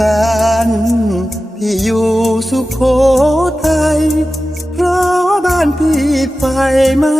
บ้านพี่อยู่สุโขทัยเพราะบ้านพี่ไฟไหม้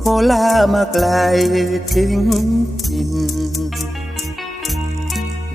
โคลามาไกลทิ้งถิ่น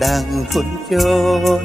ดังคนโจร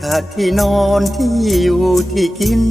ขาดที่นอนที่อยู่ที่กิน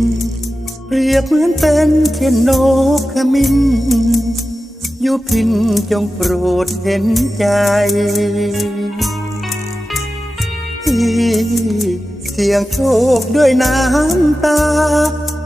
เปรียบเหมือนเป็นเช่นนกขมิ้นอยู่พินจงโปรดเห็นใจ เสี่ยงโชคด้วยน้ำตา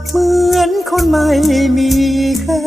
เหมือนคนไม่มีค่า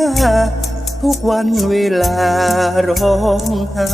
ทุกวันเวลาร้องไห้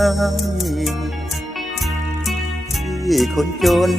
ที่คนจน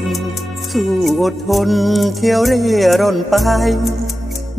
สู้อดทนเที่ยวเร่ร่อนไป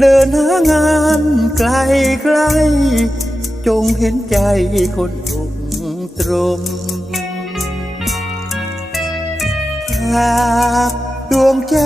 เดินหางานไกลไกล จงเห็นใจคนอกตรมากดวงใจ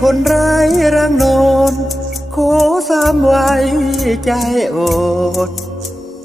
คนไร้รังนอนขอสามไว้ใจอด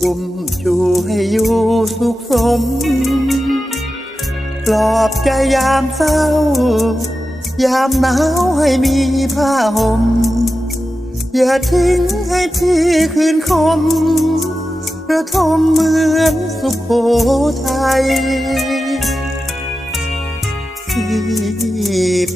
อุ้มชูให้อยู่สุขสม ปลอบใจยามเศร้า ยามหนาวให้มีผ้าห่ม อย่าทิ้งให้พี่คืนคมระทมเหมือนสุโขทัย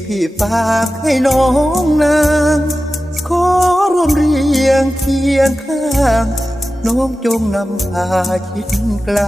พี่ฝากให้น้องนาง ขอร่วมเรียงเคียงข้าง น้องจงนำพาชิดไกล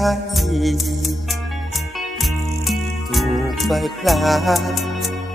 ถูกไฟพลา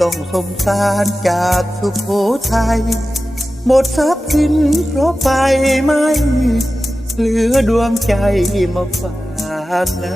ต้องสมสารจากสุโขทัยหมดทรัพย์สินเพราะไฟไหมเหลือดวงใจมาฝากนา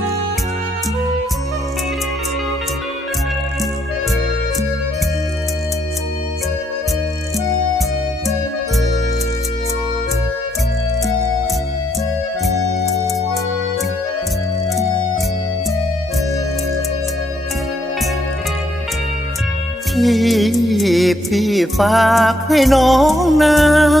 ที่พี่ฝากให้น้องนาง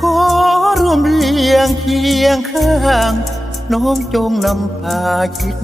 ขอร่วมเรียงเคียงข้าง น้องจงนำพาคิด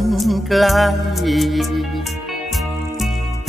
ไกล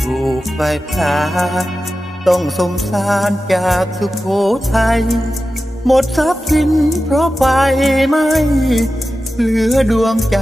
ถูกไฟพลาต้องสมสารจากสุโขทัย หมดทรัพย์สินเพราะไฟไหมเหลือดวงใจ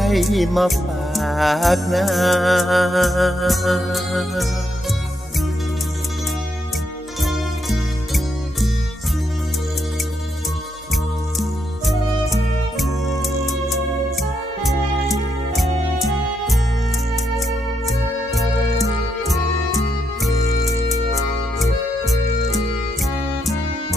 มาฝากนา